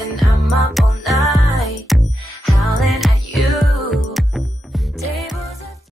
and I'm up on